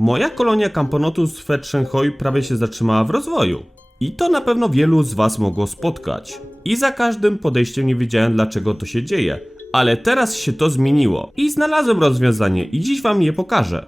Moja kolonia Camponotus fetrzenhoi prawie się zatrzymała w rozwoju. I to na pewno wielu z Was mogło spotkać. I za każdym podejściem nie wiedziałem dlaczego to się dzieje. Ale teraz się to zmieniło i znalazłem rozwiązanie i dziś Wam je pokażę.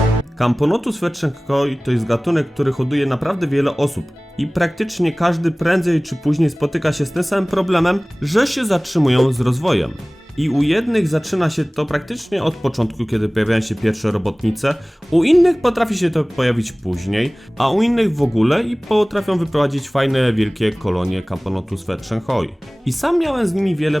Camponotus fetrzenkoi to jest gatunek, który hoduje naprawdę wiele osób i praktycznie każdy prędzej czy później spotyka się z tym samym problemem, że się zatrzymują z rozwojem. I u jednych zaczyna się to praktycznie od początku, kiedy pojawiają się pierwsze robotnice, u innych potrafi się to pojawić później, a u innych w ogóle i potrafią wyprowadzić fajne, wielkie kolonie Camponotus fetrzenkoi. I sam miałem z nimi wiele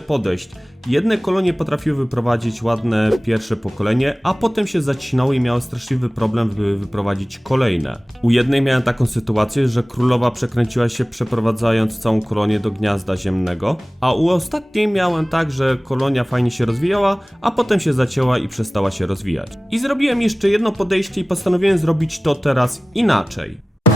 podejść. Jedne kolonie potrafiły wyprowadzić ładne pierwsze pokolenie, a potem się zacinały i miały straszliwy problem, by wyprowadzić kolejne. U jednej miałem taką sytuację, że królowa przekręciła się przeprowadzając całą kolonię do gniazda ziemnego, a u ostatniej miałem tak, że kolonia fajnie się rozwijała, a potem się zacięła i przestała się rozwijać. I zrobiłem jeszcze jedno podejście i postanowiłem zrobić to teraz inaczej.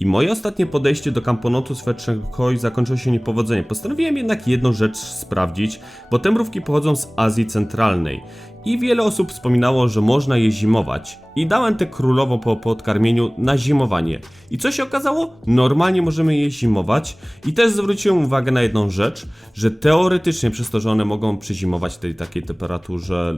I moje ostatnie podejście do Camponotus fetrzenkoi zakończyło się niepowodzeniem. Postanowiłem jednak jedną rzecz sprawdzić, bo te mrówki pochodzą z Azji Centralnej i wiele osób wspominało, że można je zimować. I dałem te królowo po podkarmieniu na zimowanie. I co się okazało? Normalnie możemy je zimować. I też zwróciłem uwagę na jedną rzecz, że teoretycznie przez to, że one mogą przezimować w tej takiej temperaturze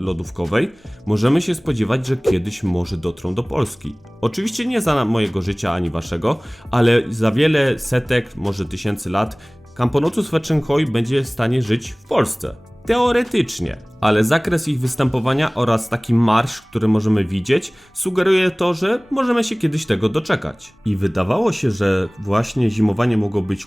lodówkowej, możemy się spodziewać, że kiedyś może dotrą do Polski. Oczywiście nie za mojego życia ani waszego, ale za wiele setek, może tysięcy lat Camponotus fetrzenkoi będzie w stanie żyć w Polsce. Teoretycznie, ale zakres ich występowania oraz taki marsz, który możemy widzieć, sugeruje to, że możemy się kiedyś tego doczekać. I wydawało się, że właśnie zimowanie mogło być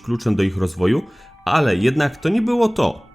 kluczem do ich rozwoju, ale jednak to nie było to.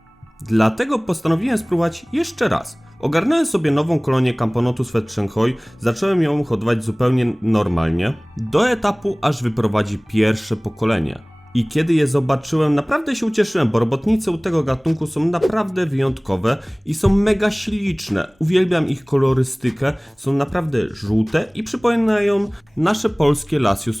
Dlatego postanowiłem spróbować jeszcze raz. Ogarnąłem sobie nową kolonię Camponotus fetrzenkoi, zacząłem ją hodować zupełnie normalnie, do etapu aż wyprowadzi pierwsze pokolenie. I kiedy je zobaczyłem, naprawdę się ucieszyłem, bo robotnice u tego gatunku są naprawdę wyjątkowe i są mega śliczne. Uwielbiam ich kolorystykę, są naprawdę żółte i przypominają nasze polskie Lasius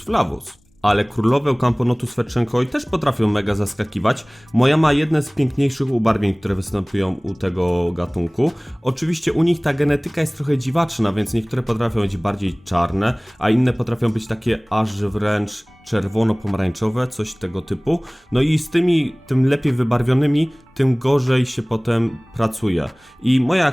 flavus. Ale królowe Camponotus fetrzenkoi też potrafią mega zaskakiwać. Moja ma jedne z piękniejszych ubarwień, które występują u tego gatunku. Oczywiście u nich ta genetyka jest trochę dziwaczna, więc niektóre potrafią być bardziej czarne, a inne potrafią być takie aż wręcz czerwono-pomarańczowe, coś tego typu. No i z tymi, tym lepiej wybarwionymi, tym gorzej się potem pracuje. I moja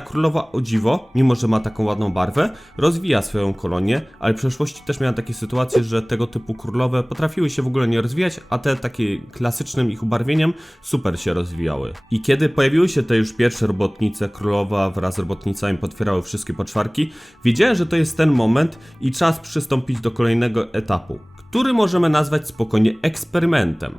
królowa o dziwo, mimo że ma taką ładną barwę, rozwija swoją kolonię, ale w przeszłości też miałem takie sytuacje, że tego typu królowe potrafiły się w ogóle nie rozwijać, a te takie klasycznym ich ubarwieniem super się rozwijały. I kiedy pojawiły się te już pierwsze robotnice, królowa wraz z robotnicami potwierały wszystkie poczwarki, wiedziałem, że to jest ten moment i czas przystąpić do kolejnego etapu który możemy nazwać spokojnie eksperymentem.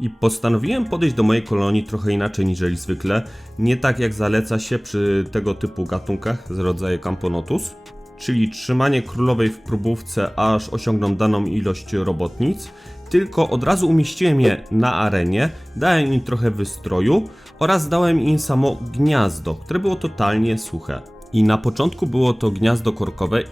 I postanowiłem podejść do mojej kolonii trochę inaczej niż zwykle, nie tak jak zaleca się przy tego typu gatunkach z rodzaju Camponotus, czyli trzymanie królowej w próbówce aż osiągną daną ilość robotnic, tylko od razu umieściłem je na arenie, dałem im trochę wystroju oraz dałem im samo gniazdo, które było totalnie suche. I na początku było to gniazdo korkowe,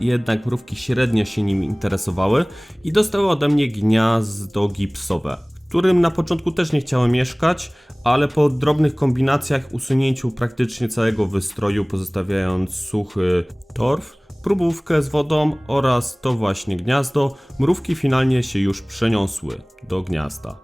jednak mrówki średnio się nim interesowały i dostały ode mnie gniazdo gipsowe, którym na początku też nie chciałem mieszkać, ale po drobnych kombinacjach, usunięciu praktycznie całego wystroju, pozostawiając suchy torf, próbówkę z wodą oraz to właśnie gniazdo, mrówki finalnie się już przeniosły do gniazda.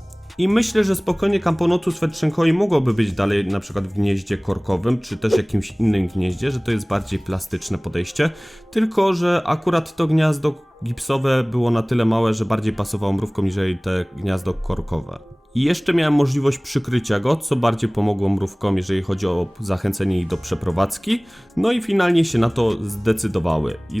I myślę, że spokojnie Camponotus fetrzenkoi mogłoby być dalej na przykład w gnieździe korkowym, czy też jakimś innym gnieździe, że to jest bardziej plastyczne podejście, tylko że akurat to gniazdo gipsowe było na tyle małe, że bardziej pasowało mrówkom niżeli te gniazdo korkowe. I jeszcze miałem możliwość przykrycia go, co bardziej pomogło mrówkom, jeżeli chodzi o zachęcenie ich do przeprowadzki. No i finalnie się na to zdecydowały i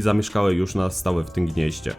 zamieszkały już na stałe w tym gnieździe.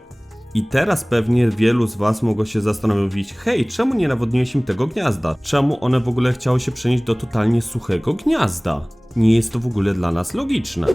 I teraz pewnie wielu z Was mogło się zastanowić, hej, czemu nie nawodniłeś tego gniazda? Czemu one w ogóle chciały się przenieść do totalnie suchego gniazda? Nie jest to w ogóle dla nas logiczne.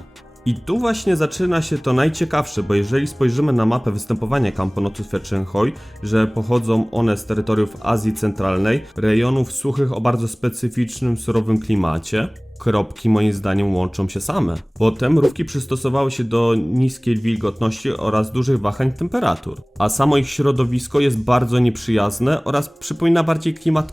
I tu właśnie zaczyna się to najciekawsze, bo jeżeli spojrzymy na mapę występowania Camponotus fetrzenkoi, że pochodzą one z terytoriów Azji Centralnej, rejonów suchych o bardzo specyficznym, surowym klimacie, kropki moim zdaniem łączą się same, bo te mrówki przystosowały się do niskiej wilgotności oraz dużych wahań temperatur, a samo ich środowisko jest bardzo nieprzyjazne oraz przypomina bardziej klimat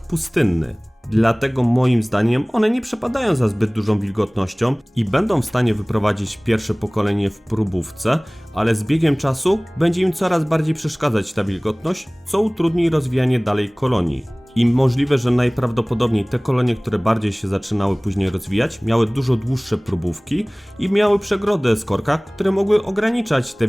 pustynny. Dlatego moim zdaniem one nie przepadają za zbyt dużą wilgotnością i będą w stanie wyprowadzić pierwsze pokolenie w próbówce, ale z biegiem czasu będzie im coraz bardziej przeszkadzać ta wilgotność, co utrudni rozwijanie dalej kolonii. I możliwe, że najprawdopodobniej te kolonie, które bardziej się zaczynały później rozwijać, miały dużo dłuższe próbówki i miały przegrodę z korka, które mogły ograniczać tę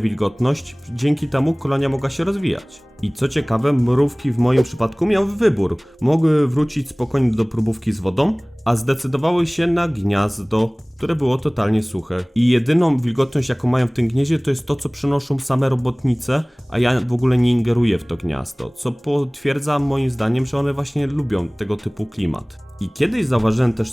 wilgotność, dzięki temu kolonia mogła się rozwijać. I co ciekawe, mrówki w moim przypadku miały wybór. Mogły wrócić spokojnie do próbówki z wodą, a zdecydowały się na gniazdo, które było totalnie suche. I jedyną wilgotność, jaką mają w tym gnieździe, to jest to, co przynoszą same robotnice, a ja w ogóle nie ingeruję w to gniazdo, co potwierdza moim zdaniem, że one właśnie lubią tego typu klimat. I kiedyś zauważyłem też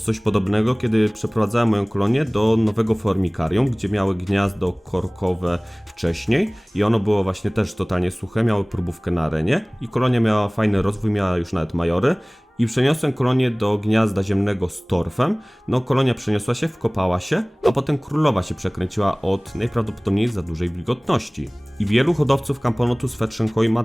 coś podobnego, kiedy przeprowadzałem moją kolonię do nowego formikarium, gdzie miały gniazdo korkowe wcześniej i ono było właśnie też totalnie suche, miały próbówkę na arenie i kolonia miała fajny rozwój, miała już nawet majory i przeniosłem kolonię do gniazda ziemnego z torfem. No, kolonia przeniosła się, wkopała się, a potem królowa się przekręciła od najprawdopodobniej za dużej wilgotności. I wielu hodowców kamponotu z Fetrzenkoi ma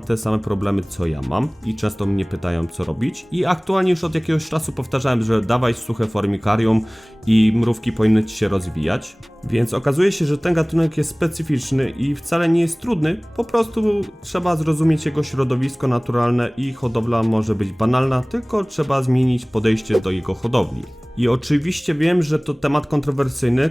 te same problemy co ja mam i często mnie pytają co robić. I aktualnie już od jakiegoś czasu powtarzałem, że dawaj suche formikarium i mrówki powinny ci się rozwijać. Więc okazuje się, że ten gatunek jest specyficzny i wcale nie jest trudny, po prostu trzeba zrozumieć jego środowisko naturalne i hodowla może być banalna, tylko trzeba zmienić podejście do jego hodowli. I oczywiście wiem, że to temat kontrowersyjny,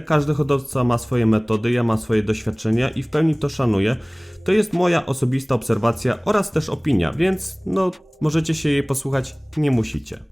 każdy hodowca ma swoje metody, ja mam swoje doświadczenia i w pełni to szanuję. To jest moja osobista obserwacja oraz też opinia, więc no możecie się jej posłuchać, nie musicie.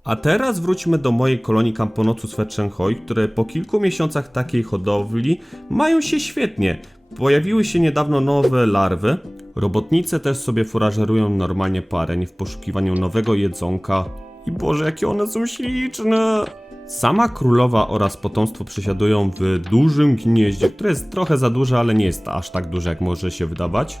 A teraz wróćmy do mojej kolonii Camponotu Swetrzenhoi, które po kilku miesiącach takiej hodowli mają się świetnie. Pojawiły się niedawno nowe larwy. Robotnice też sobie furażerują normalnie pareń w poszukiwaniu nowego jedzonka. Boże, jakie one są śliczne! Sama królowa oraz potomstwo przesiadują w dużym gnieździe, które jest trochę za duże, ale nie jest aż tak duże, jak może się wydawać.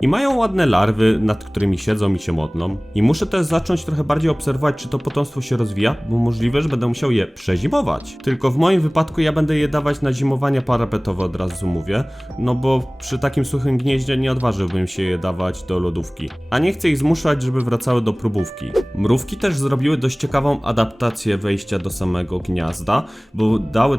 I mają ładne larwy, nad którymi siedzą i się modlą. I muszę też zacząć trochę bardziej obserwować, czy to potomstwo się rozwija, bo możliwe, że będę musiał je przezimować. Tylko w moim wypadku ja będę je dawać na zimowanie parapetowe od razu mówię, no bo przy takim suchym gnieździe nie odważyłbym się je dawać do lodówki. A nie chcę ich zmuszać, żeby wracały do próbówki. Mrówki też zrobiły dość ciekawą adaptację wejścia do samego gniazda, bo dały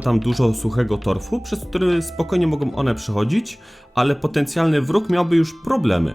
tam dużo suchego torfu, przez który spokojnie mogą one przechodzić, ale potencjalny wróg miałby już problemy.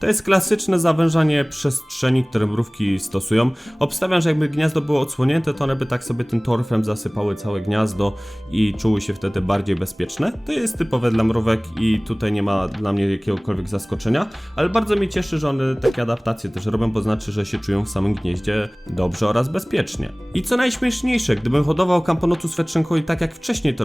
To jest klasyczne zawężanie przestrzeni, które mrówki stosują. Obstawiam, że jakby gniazdo było odsłonięte, to one by tak sobie tym torfem zasypały całe gniazdo i czuły się wtedy bardziej bezpieczne. To jest typowe dla mrówek i tutaj nie ma dla mnie jakiegokolwiek zaskoczenia, ale bardzo mnie cieszy, że one takie adaptacje też robią, bo znaczy, że się czują w samym gnieździe dobrze oraz bezpiecznie. I co najśmieszniejsze, gdybym hodował Camponotus Fetrzenkoi tak jak wcześniej to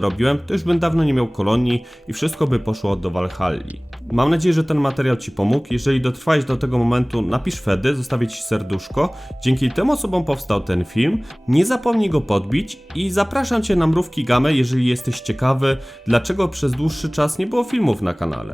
robiłem, to już bym dawno nie miał kolonii i wszystko by poszło do Walhalli. Mam nadzieję, że ten materiał Ci pomógł. Jeżeli dotrwałeś do tego momentu, napisz Fedy, zostawię Ci serduszko. Dzięki tym osobom powstał ten film. Nie zapomnij go podbić i zapraszam Cię na Mrówki Gamę, jeżeli jesteś ciekawy, dlaczego przez dłuższy czas nie było filmów na kanale.